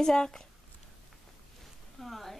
Hey, Zach. Hi.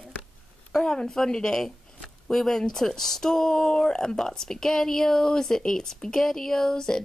We're having fun today. We went to the store and bought SpaghettiOs and ate SpaghettiOs, and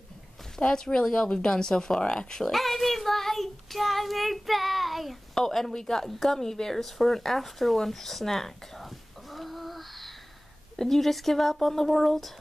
that's really all we've done so far, actually. Everybody diamond bag. Oh, and we got gummy bears for an after lunch snack. Did you just give up on the world?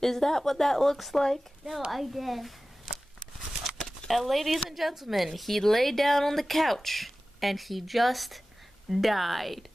Is that what that looks like? No, I did. And ladies and gentlemen, he lay down on the couch and he just died.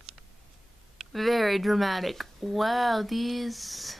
Very dramatic. Wow, these.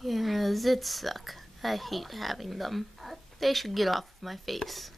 Yeah, zits suck. I hate having them. They should get off of my face.